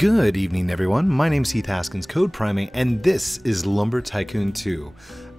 Good evening, everyone. My name's Heath Haskins, CodePrime8, and this is Lumber Tycoon 2,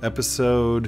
episode.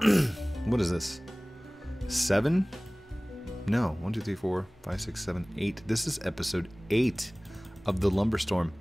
what is this? Seven? No, one, two, three, four, five, six, seven, eight. This is episode eight of the Lumber Storm.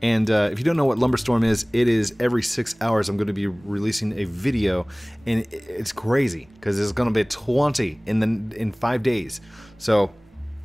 And uh, if you don't know what Lumberstorm is, it is every six hours I'm going to be releasing a video, and it's crazy because there's going to be 20 in the in five days. So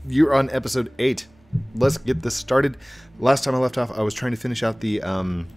you're on episode eight. Let's get this started. Last time I left off, I was trying to finish out the um,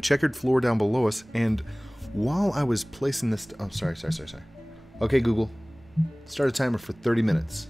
checkered floor down below us, and while I was placing this, oh sorry, sorry, sorry, sorry. Okay, Google, start a timer for 30 minutes.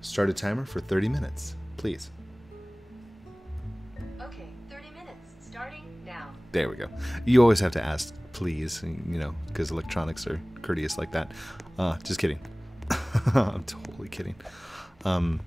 Start a timer for 30 minutes, please. Okay, 30 minutes, starting now. There we go. You always have to ask, please, you know, because electronics are courteous like that. Uh, just kidding. I'm totally kidding. Um,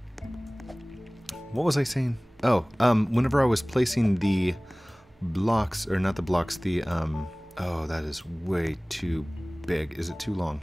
what was I saying? Oh, um, whenever I was placing the blocks, or not the blocks, the, um, oh, that is way too big. Is it too long?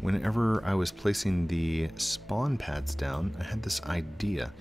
Whenever I was placing the spawn pads down, I had this idea.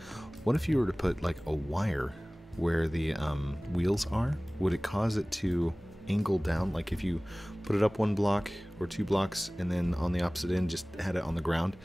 What if you were to put like a wire where the um, wheels are? Would it cause it to angle down? Like if you put it up one block or two blocks and then on the opposite end just had it on the ground,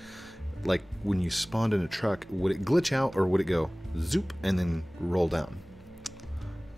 like when you spawned in a truck, would it glitch out or would it go zoop and then roll down?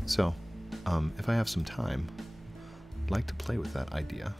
So, um, if I have some time, I'd like to play with that idea.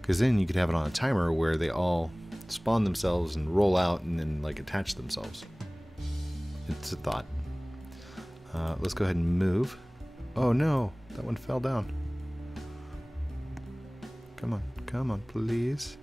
Because then you could have it on a timer where they all spawn themselves and roll out and then like attach themselves. It's a thought. Uh, let's go ahead and move. Oh no, that one fell down. Come on, come on, please.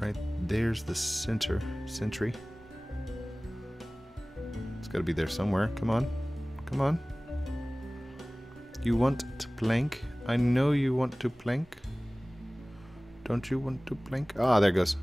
Right there's the center sentry. It's got to be there somewhere. Come on, come on. You want to plank? I know you want to plank. Don't you want to plank? Ah, there goes.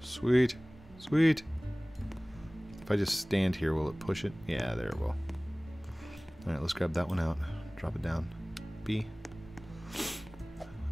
Sweet, sweet. If I just stand here, will it push it? Yeah, there it will. Alright, let's grab that one out. Drop it down. B.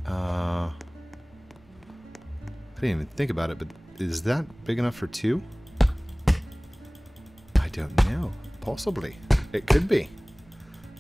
Uh, I didn't even think about it, but is that big enough for two? I don't know. Possibly. It could be.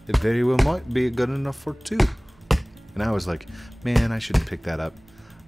It very well might be good enough for two. And I was like, man, I shouldn't pick that up.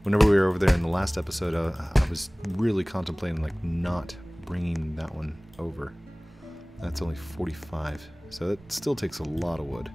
Whenever we were over there in the last episode, uh, I was really contemplating like not bringing that one over. That's only 45, so that still takes a lot of wood.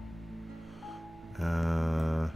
Uh,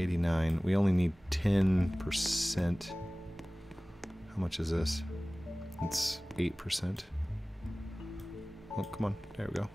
89. We only need 10%. How much is this? It's 8%. Oh, come on. There we go.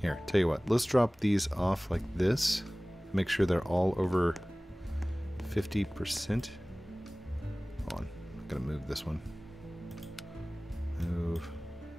Here, tell you what. Let's drop these off like this. Make sure they're all over 50%. Hold on. I'm going to move this one. Move.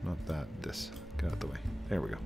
Not that. This. Get out the way. There we go.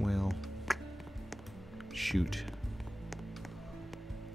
Well, shoot.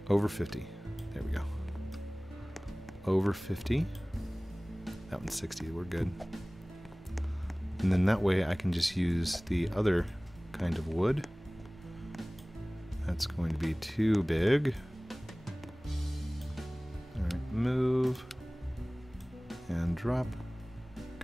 Over 50. There we go. Over 50. That one's 60. We're good. And then that way I can just use the other kind of wood. That's going to be too big. Alright, move. And drop.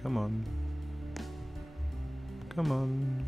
Come on. Come on.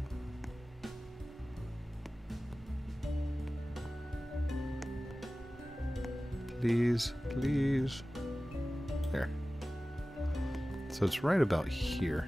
Please, please. There. So it's right about here.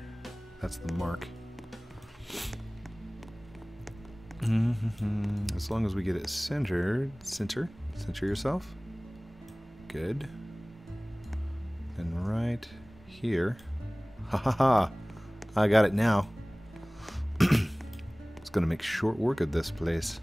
That's the mark. Mm -hmm. As long as we get it centered. Center. Center yourself. Good. And right here. Ha ha ha. I got it now. it's going to make short work of this place.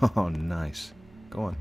Oh, nice. Go on.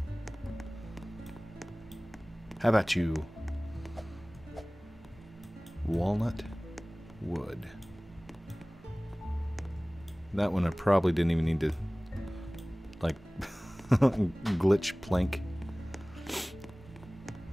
How about you? Walnut wood. That one I probably didn't even need to, like, glitch plank.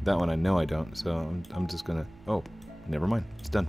That one I know I don't, so I'm, I'm just gonna... Oh, never mind. It's done.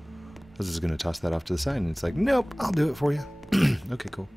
I was just gonna toss that off to the side, and it's like, nope, I'll do it for you. okay, cool.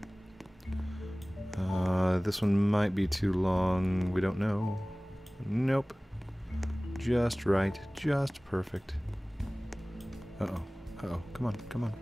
This one might be too long. We don't know. Nope. Just right. Just perfect. Uh-oh. Uh-oh. Come on. Come on.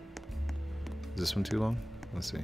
Is this one too long? Let's see.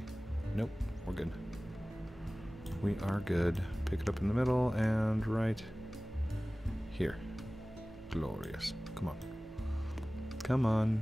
Nope. We're good. We are good. Pick it up in the middle and right here. Glorious. Come on. Come on.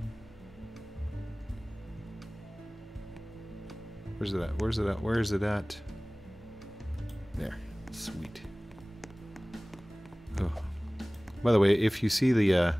Where's it at? Where's it at? Where is it at? There. Sweet. Oh. By the way, if you see the, uh...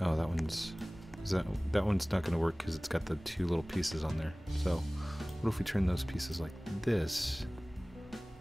Oh, that one's... That, that one's not going to work because it's got the two little pieces on there. So, what if we turn those pieces like this?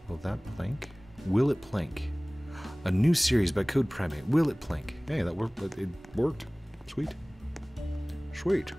Will that plank? Will it plank? A new series by CodePrime8. Will it plank? Hey, that worked. It worked. Sweet. Sweet.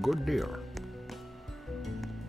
Good deal.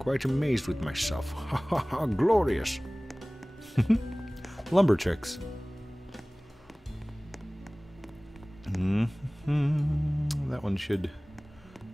Quite amazed with myself. Ha ha ha, glorious. Lumber tricks. Mm -hmm. That one should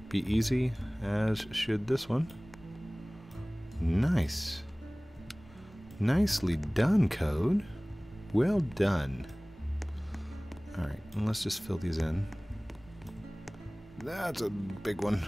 be easy, as should this one. Nice. Nicely done, Code. Well done. Alright, let's just fill these in. That's a big one.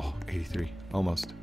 Oh, 83. Almost.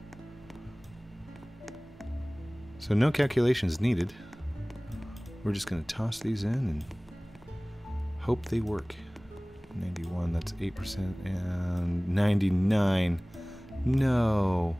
So no calculations needed. We're just going to toss these in and hope they work. 91, that's 8%, and 99. No.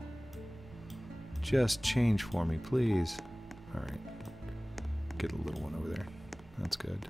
Just change for me, please. Alright. Get a little one over there. That's good.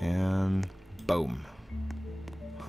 And boom.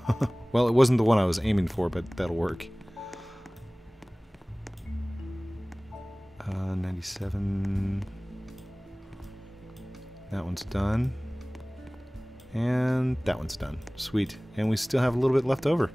well, it wasn't the one I was aiming for, but that'll work. Uh, 97. That one's done. And that one's done. Sweet. And we still have a little bit left over.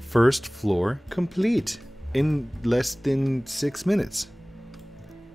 First floor complete in less than six minutes.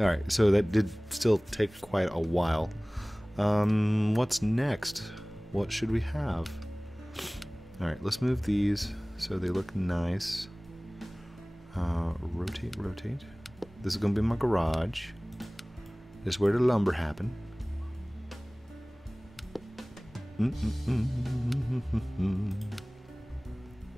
Alright, so that did still take quite a while. Um, what's next? What should we have? Alright, let's move these so they look nice. Uh, rotate, rotate. This is going to be my garage. This is where the lumber happened.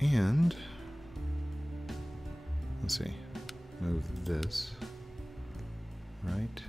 And let's see, move this right.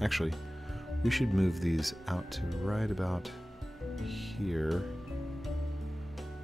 Actually, we should move these out to right about here,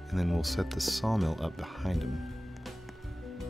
and then we'll set the sawmill up behind him.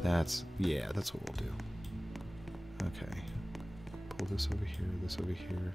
That's yeah, that's what we'll do. Okay, pull this over here, this over here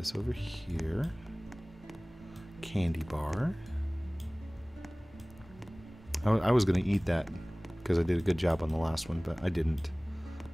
this over here. Candy bar. I, I was going to eat that because I did a good job on the last one, but I didn't.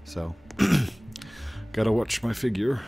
So, gotta watch my figure.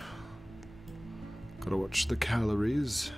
Gotta watch the calories.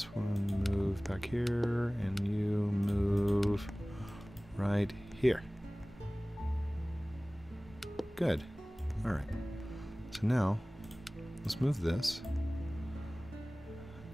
This one move back here, and you move right here. Good. Alright. So now, let's move this.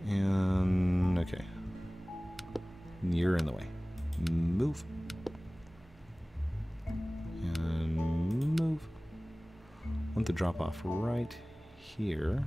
And, okay. You're in the way. Move. And move. Want the drop off right here.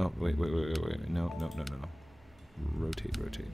Oh, wait, wait, wait, wait, wait. No, no, no, no, no. Rotate, rotate.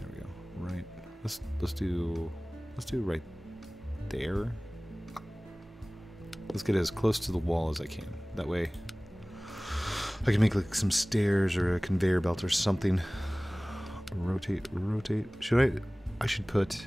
There we go. Right. Let's let's do let's do right there. Let's get as close to the wall as I can. That way I can make like some stairs or a conveyor belt or something. Rotate, rotate. Should I? I should put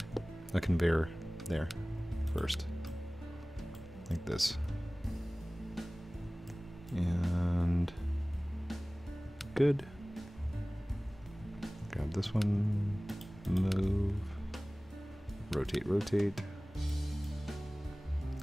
a conveyor there first. Like this. And good. Grab this one, move, rotate, rotate.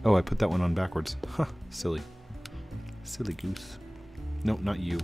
Oh, I put that one on backwards. Huh, silly. Silly goose. No, not you.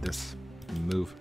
This. Move.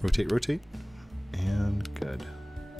Rotate, rotate. And good.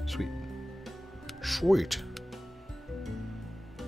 Sweet. Sweet.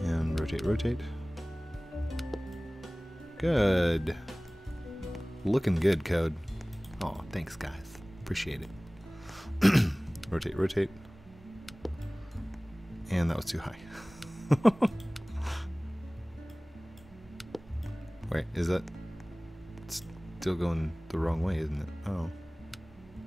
And rotate, rotate. Good. Looking good, Code. Oh, thanks, guys. Appreciate it. rotate, rotate. And that was too high. Wait, is that still going the wrong way, isn't it? Oh.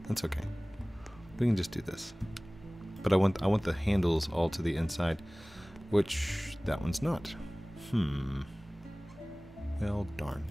That's okay. We can just do this. But I want I want the handles all to the inside, which that one's not. Hmm. Well, darn.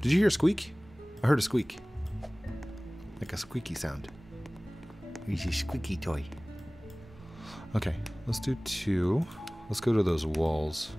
Did you hear a squeak? I heard a squeak. Like a squeaky sound. He's a squeaky toy. Okay, let's do two. Let's go to those walls.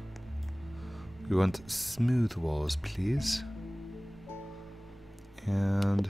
We want smooth walls, please. And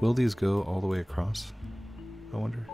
will these go all the way across? I wonder.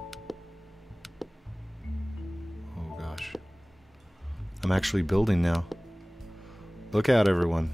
Oh gosh. I'm actually building now. Look out everyone.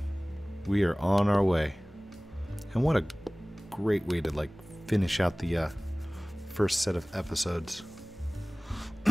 We are on our way. And what a great way to like finish out the uh, first set of episodes.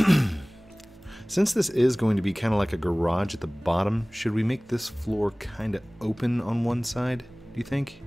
Since this is going to be kind of like a garage at the bottom, should we make this floor kind of open on one side, do you think?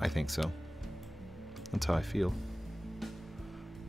I think so. That's how I feel.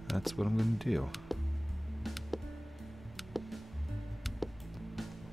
That's what I'm going to do.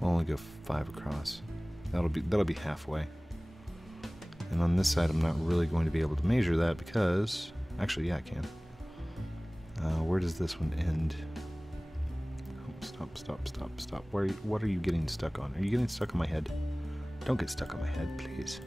I'll only go five across. That'll be that'll be halfway. And on this side, I'm not really going to be able to measure that because, actually, yeah, I can. Uh, where does this one end? Oh, stop, stop, stop, stop. Where? What are you getting stuck on? Are you getting stuck on my head? Don't get stuck on my head, please.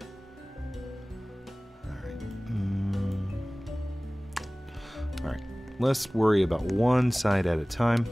All right. Mm. All right. Let's worry about one side at a time.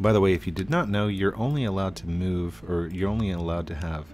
By the way, if you did not know, you're only allowed to move, or you're only allowed to have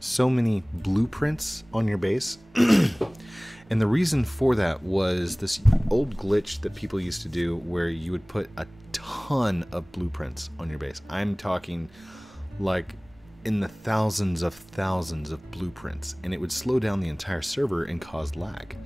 so many blueprints on your base. and the reason for that was this old glitch that people used to do where you would put a ton of blueprints on your base. I'm talking like in the thousands of thousands of blueprints, and it would slow down the entire server and cause lag,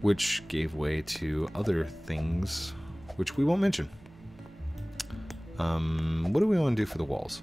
which gave way to other things which we won't mention. Um, what do we want to do for the walls?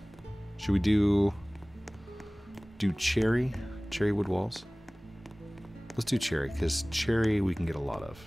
Should we do do cherry, cherry wood walls? Let's do cherry, because cherry we can get a lot of.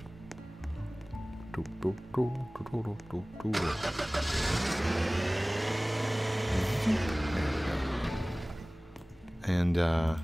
And, uh,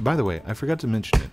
by the way, I forgot to mention it.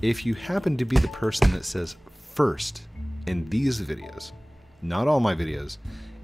If you happen to be the person that says first in these videos, not all my videos,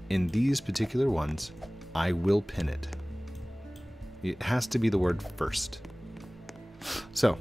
in these particular ones, I will pin it. It has to be the word first. So,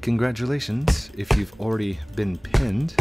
congratulations if you've already been pinned.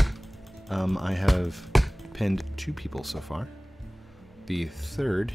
Um, I have pinned two people so far. The third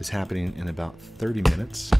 is happening in about 30 minutes.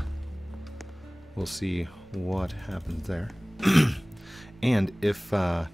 We'll see what happens there. and if uh,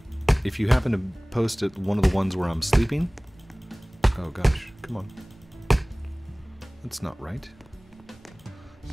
if you happen to post at one of the ones where I'm sleeping, oh gosh, come on, that's not right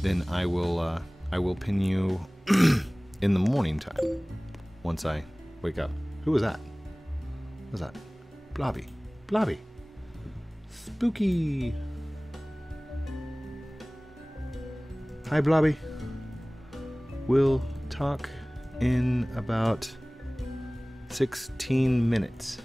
then I will uh, I will pin you in the morning time once I wake up. Who was that? What was that? Blobby. Blobby. Spooky. Hi, Blobby. We'll talk in about 16 minutes.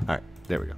All right, there we go.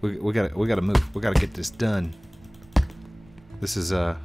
We, we gotta we gotta move. We gotta get this done. This is a uh,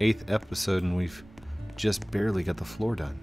eighth episode and we've just barely got the floor done.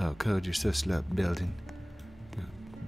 Oh, Code, you're so slow building.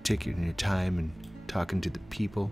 Taking your time and talking to the people.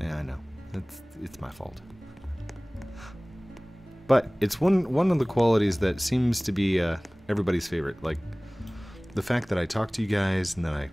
Yeah, I know. It's it's my fault. But it's one one of the qualities that seems to be uh, everybody's favorite. Like the fact that I talk to you guys and that I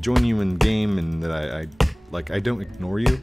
join you in game and that I, I like, I don't ignore you.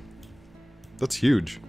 That's huge.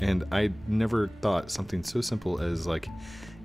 And I never thought something so simple as, like,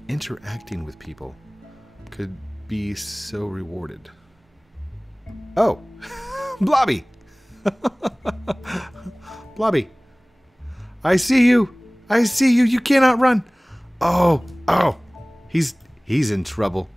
interacting with people could be so rewarded. Oh! Blobby! Blobby! I see you! I see you! You cannot run! Oh! Oh! He's he's in trouble.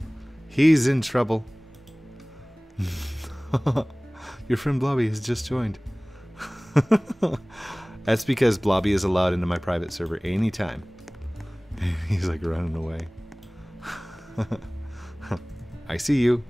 He's in trouble. Your friend Blobby has just joined. That's because Blobby is allowed into my private server anytime. He's like running away. I see you.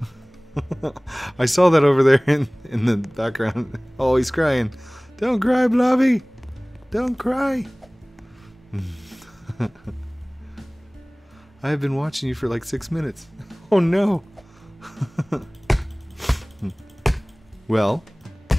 I saw that over there in, in the background. Oh, he's crying. Don't cry, Blobby. Don't cry. I have been watching you for like six minutes. Oh no. well,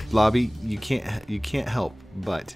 Blobby, you can't you can't help, but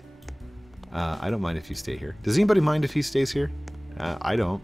uh, I don't mind if you stay here. Does anybody mind if he stays here? Uh, I don't.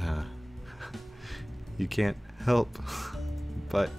Uh, you can't help, but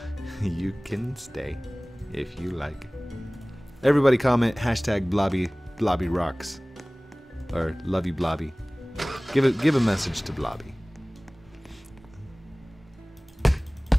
you can stay if you like. Everybody comment hashtag Blobby Blobby rocks or love you Blobby. Give it give a message to Blobby.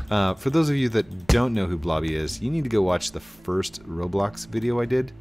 Uh, for those of you that don't know who Blobby is, you need to go watch the first Roblox video I did.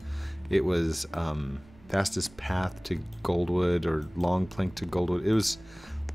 It was um, fastest path to Goldwood or long plank to Goldwood. It was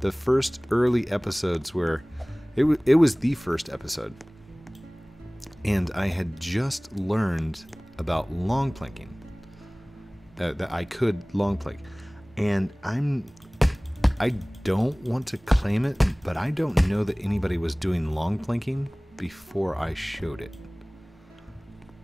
the first early episodes where it, it was the first episode. And I had just learned about long planking. Uh, that I could long plank. And I'm I don't want to claim it, but I don't know that anybody was doing long planking before I showed it.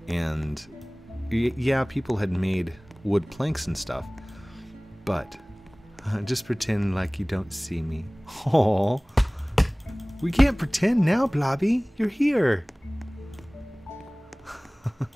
And yeah, people had made wood planks and stuff, but uh, just pretend like you don't see me. Oh, we can't pretend now, Blobby. You're here.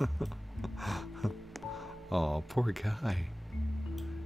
oh, poor guy.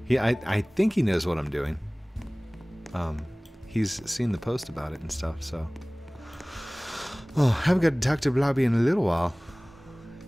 He, I, I think he knows what I'm doing. Um, he's seen the post about it and stuff, so. Oh, haven't got to talk to Blobby in a little while.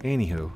Anywho.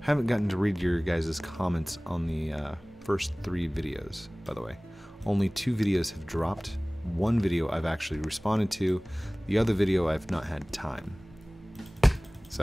Haven't gotten to read your guys' comments on the uh, first three videos, by the way. Only two videos have dropped. One video I've actually responded to. The other video I've not had time. So.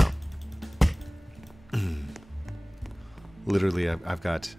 Literally I've, I've got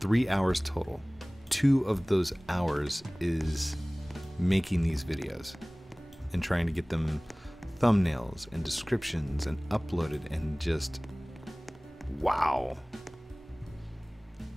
three hours total. Two of those hours is making these videos and trying to get them thumbnails and descriptions and uploaded and just wow.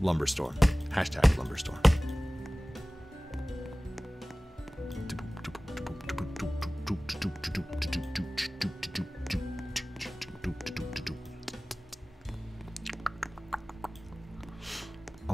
Lumber Storm. Hashtag Lumberstorm.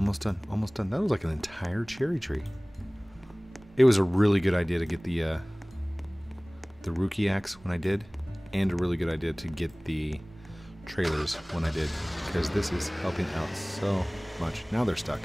Almost done. Almost done. That was like an entire cherry tree. It was a really good idea to get the uh, the Ruki axe when I did, and a really good idea to get the trailers when I did, because this is helping out so much. Now they're stuck.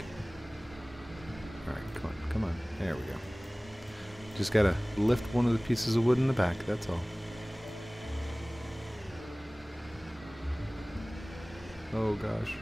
Alright, come on, come on. There we go. Just gotta lift one of the pieces of wood in the back, that's all. Oh gosh.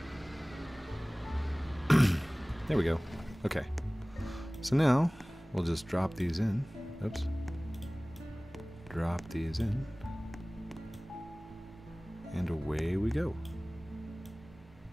There we go. Okay. So now, we'll just drop these in. Oops drop these in. And away we go.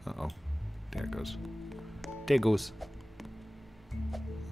Uh-oh. There it goes. There it goes.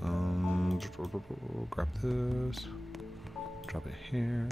Um, grab this. Drop it here.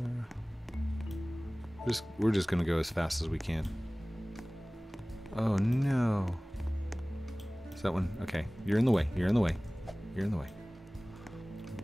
Just, we're just gonna go as fast as we can. Oh no. That one? Okay. You're in the way. You're in the way. You're in the way.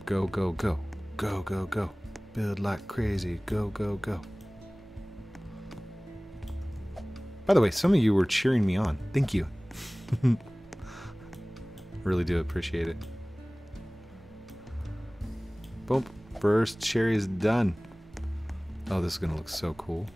Go, go, go. Go, go, go. Build like crazy. Go, go, go. By the way, some of you were cheering me on. Thank you. really do appreciate it. Boom. First cherry is done. Oh, this is going to look so cool.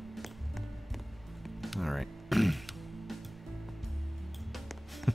Alright. There's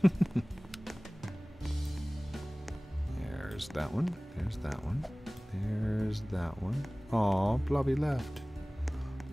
that one. There's that one. There's that one. Aw, Blobby left.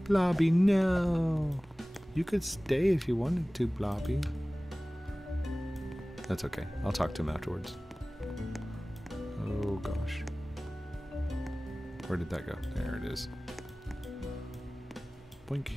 Blobby, no. You could stay if you wanted to, Blobby. That's okay. I'll talk to him afterwards. Oh, gosh. Where did that go? There it is. Boink.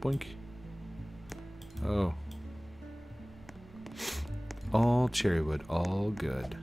Boink. Oh. All cherry wood, all good.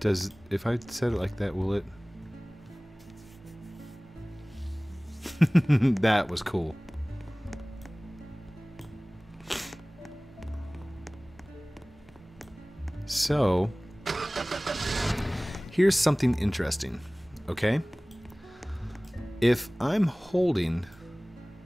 Does if I said it like that, will it? that was cool. So, here's something interesting, okay? If I'm holding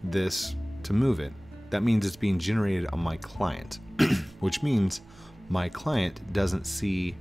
this to move it, that means it's being generated on my client, which means my client doesn't see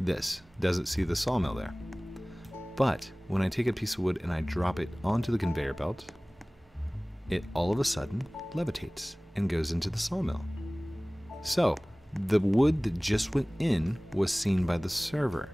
this, doesn't see the sawmill there. But when I take a piece of wood and I drop it onto the conveyor belt, it all of a sudden levitates and goes into the sawmill. So, the wood that just went in was seen by the server.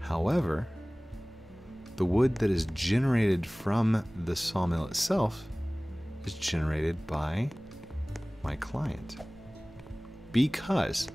However, the wood that is generated from the sawmill itself is generated by my client. Because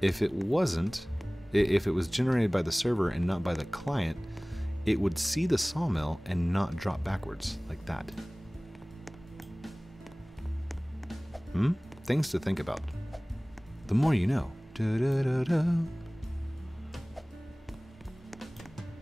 if it wasn't, if it was generated by the server and not by the client, it would see the sawmill and not drop backwards like that. Hmm? Things to think about. The more you know. Da, da, da,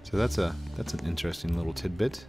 so that's a that's an interesting little tidbit.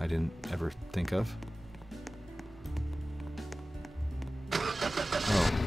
I didn't ever think of.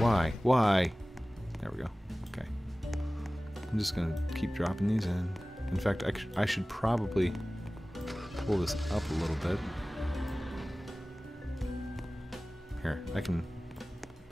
Why? Why? There we go. Okay. I'm just going to keep dropping these in. In fact, I, I should probably pull this up a little bit. Here, I can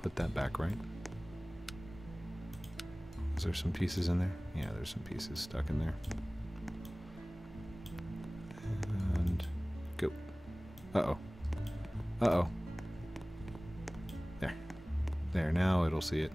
put that back right. Is there some pieces in there? Yeah, there's some pieces stuck in there. And go. Uh-oh. Uh-oh. There. Now it'll see it.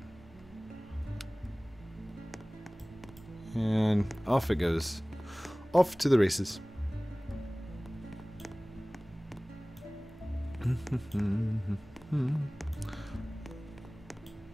And off it goes. Off to the races.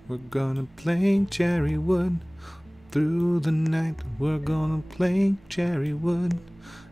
We're gonna play Cherrywood through the night. We're gonna play Cherrywood.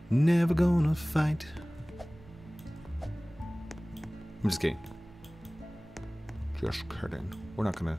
Never gonna fight. I'm just kidding. Just kidding. We're not gonna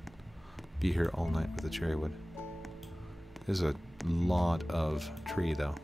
be here all night with the cherry wood. There's a lot of tree though.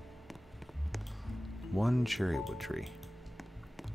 One cherry wood tree.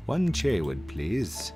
One cherry wood, please.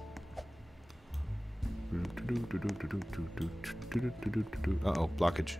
Uh-oh, blockage.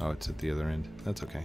Oh, it's at the other end. That's okay.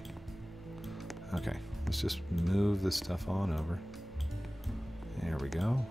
Okay, let's just move this stuff on over. There we go.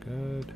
Good.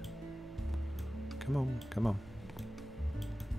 Come on, come on.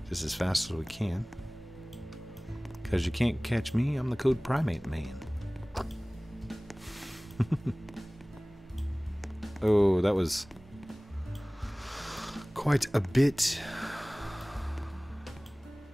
Just as fast as we can. Because you can't catch me, I'm the CodePrime8 man. oh, that was quite a bit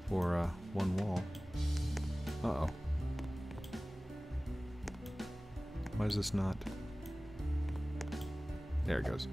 for uh, one wall. Uh-oh. Why is this not? There it goes.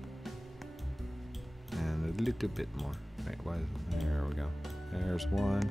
A little bit more. Right, why? There we go. There's one.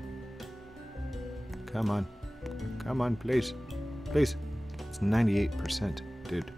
Come on. Come on, please. Please. It's 98%, dude.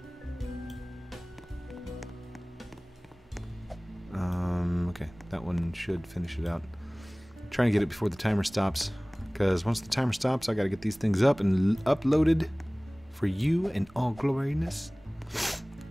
Um, okay. That one should finish it out. I'm trying to get it before the timer stops. Because once the timer stops, I gotta get these things up and uploaded for you and all gloriousness.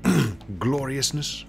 Gloriousness.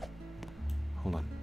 Hold on.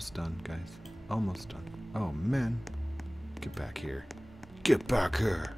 Almost done, guys. Almost done. Oh, man. Get back here. Get back here.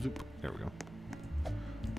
Zoop. There we go.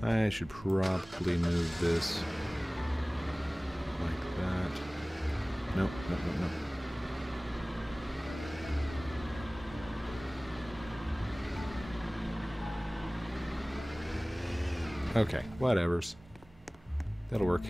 I should probably move this like that. Nope, nope, nope. Okay, whatevers. That'll work.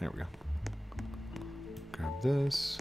There we go. Grab this.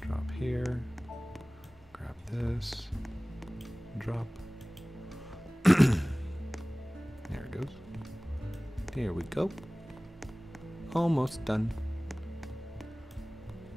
Drop here. Grab this. Drop. there it goes. There we go. Almost done.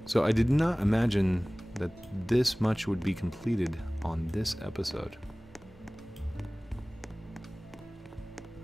So I did not imagine that this much would be completed on this episode.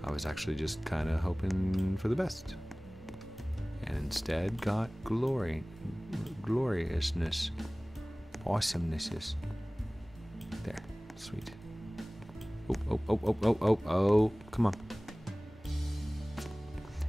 I was actually just kind of hoping for the best. And instead got glory, gloriousness, awesomenesses. There, sweet. Oh, oh, oh, oh, oh, oh, oh, come on.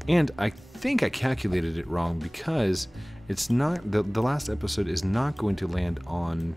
And I think I calculated it wrong because it's not the the last episode is not going to land on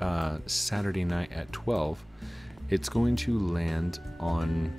uh, Saturday night at twelve. It's going to land on.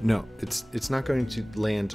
No, it's it's not going to land.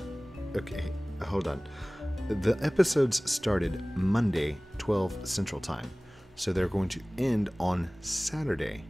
Okay, hold on. The episodes started Monday, 12 Central Time, so they're going to end on Saturday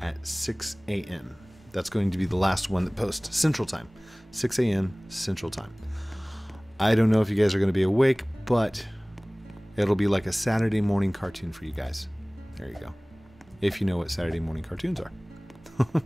at 6 a.m. That's going to be the last one that posts Central Time, 6 a.m. Central Time. I don't know if you guys are going to be awake, but it'll be like a Saturday morning cartoon for you guys. There you go. If you know what Saturday morning cartoons are.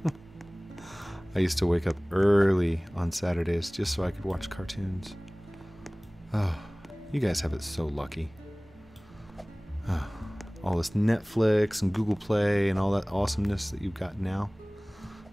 I used to wake up early on Saturdays just so I could watch cartoons. Oh, you guys have it so lucky. Oh, all this Netflix and Google Play and all that awesomeness that you've got now.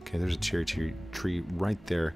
Okay, there's a cherry tree, tree right there.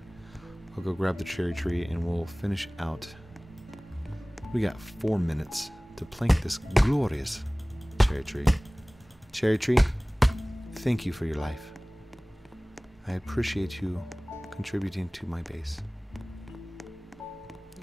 I'll go grab the cherry tree and we'll finish out. We got four minutes to plank this glorious cherry tree. Cherry tree, thank you for your life. I appreciate you contributing to my base.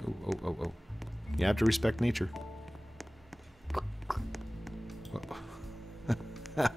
Oh, oh, oh, oh. You have to respect nature.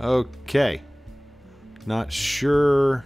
okay. Not sure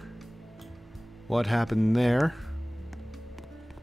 what happened there.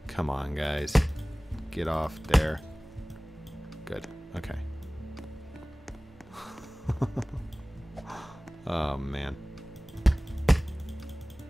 Come on, guys. Get off there. Good. Okay. oh, man.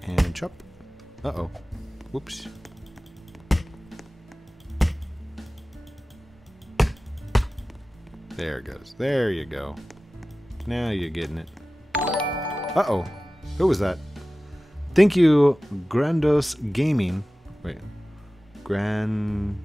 And chop. Uh-oh. Whoops. There it goes. There you go. Now you're getting it. Uh-oh. Who was that? Thank you, Grandos Gaming. Wait. Gran...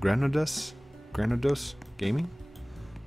Granados? Granados Gaming?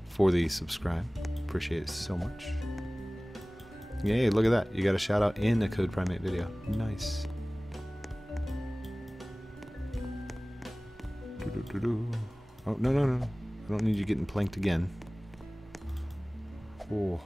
For the subscribe. Appreciate it so much. Yay, look at that. You got a shout out in the CodePrime8 video. Nice. Doo-doo-doo-doo. Oh, no, no, no. I don't need you getting planked again. Oh.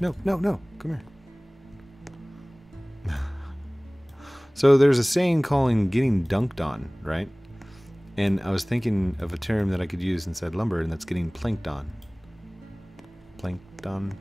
No, no, no. Come here. so there's a saying calling getting dunked on, right? And I was thinking of a term that I could use inside lumber, and that's getting planked on. Plankton?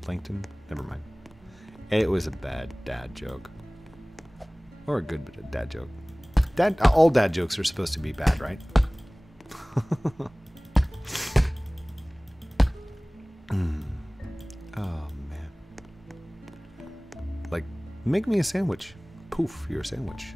Plankton? Never mind. It was a bad dad joke. Or a good dad joke. Dad, all dad jokes are supposed to be bad, right? Mm. Oh man. Like, make me a sandwich. Poof, you're a sandwich.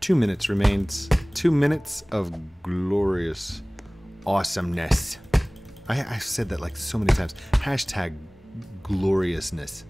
Two minutes remains. Two minutes of glorious awesomeness. I, I've said that like so many times. Hashtag gloriousness.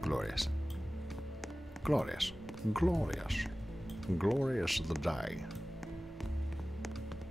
Glorious. Glorious. Glorious. Glorious the day.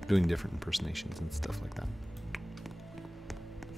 Doing different impersonations and stuff like that.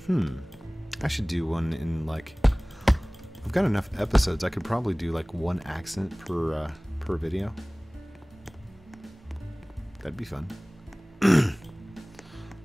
Hmm. I should do one in like. I've got enough episodes. I could probably do like one accent per uh, per video. That'd be fun.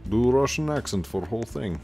Do Russian accent for whole thing.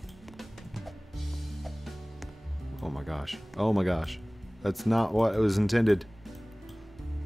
Oh my gosh. Oh my gosh. That's not what it was intended.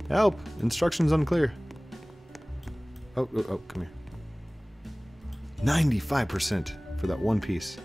Help! Instructions unclear. Oh, oh, oh, come here. 95% for that one piece.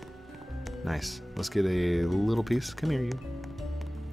Nice. Let's get a little piece. Come here, you.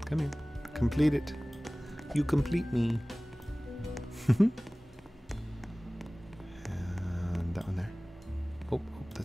Come here. Complete it. You complete me.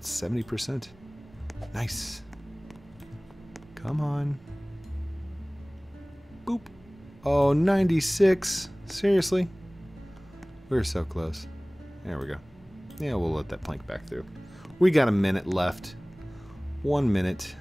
70%. Nice. Come on. Boop. Oh, 96. Seriously? We're so close. There we go. Yeah, we'll let that plank back through. We got a minute left one minute.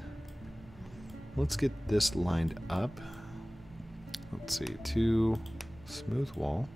Let's get this lined up. Let's see, two smooth wall.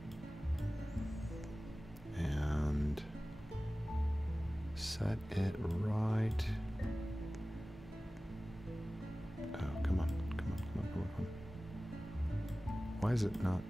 Is it not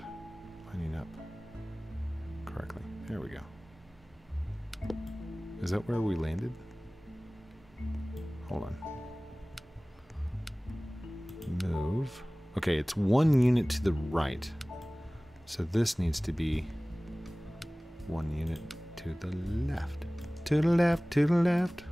lining up correctly? There we go. Is that where we landed? Hold on. Move. Okay, it's one unit to the right. So this needs to be one unit to the left. To the left, to the left.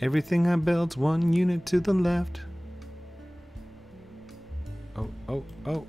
Everything I build's one unit to the left. Oh, oh, oh.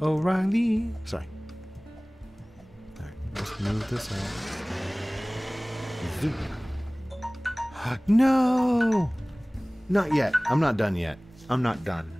O'Reilly. Sorry. Alright, let's move this out. Zoom. No! Not yet. I'm not done yet. I'm not done.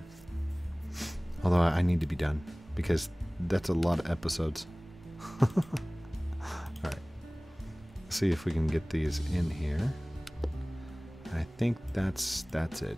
Although I need to be done because that's a lot of episodes. Alright. See if we can get these in here. I think that's that's it.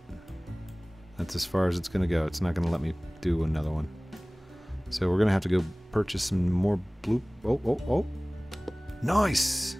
That's as far as it's gonna go. It's not gonna let me do another one. So we're gonna have to go purchase some more blue. Oh, oh, oh! Nice.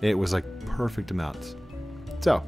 It was like perfect amounts. So,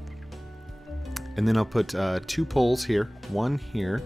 and then I'll put uh, two poles here, one here,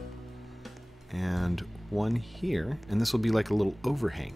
and one here, and this will be like a little overhang,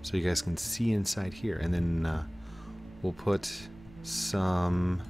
so you guys can see inside here. And then uh, we'll put some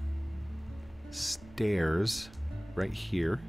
stairs right here,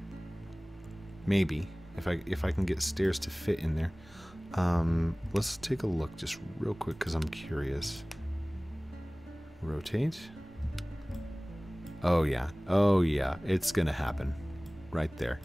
maybe if I if I can get stairs to fit in there. Um, let's take a look just real quick because I'm curious. Rotate. Oh yeah. Oh yeah. It's gonna happen. Right there.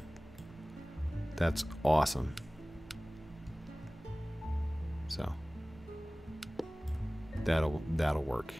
That's awesome. So that'll that'll work.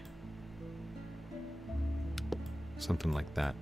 Something like that.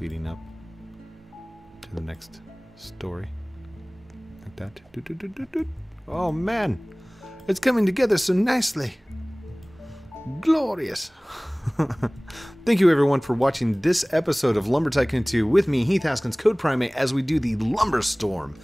Leading up to the next story. Like that. Oh man. It's coming together so nicely. Glorious. Thank you everyone for watching this episode of Lumber Tycoon 2 with me, Heath Haskins, CodePrime8, as we do the Lumber Storm.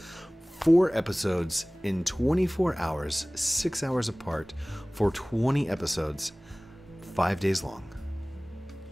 Four episodes in 24 hours, six hours apart, for 20 episodes, five days long.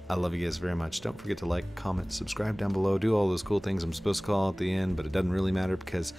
I love you guys very much. Don't forget to like, comment, subscribe down below, do all those cool things I'm supposed to call at the end, but it doesn't really matter because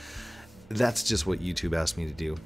that's just what YouTube asked me to do.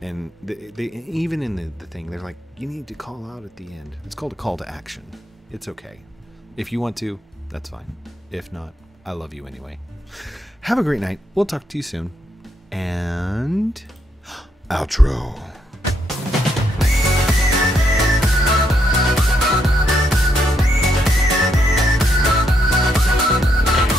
And they, they even in the, the thing, they're like, you need to call out at the end. It's called a call to action. It's okay. If you want to, that's fine. If not, I love you anyway. Have a great night. We'll talk to you soon. And outro.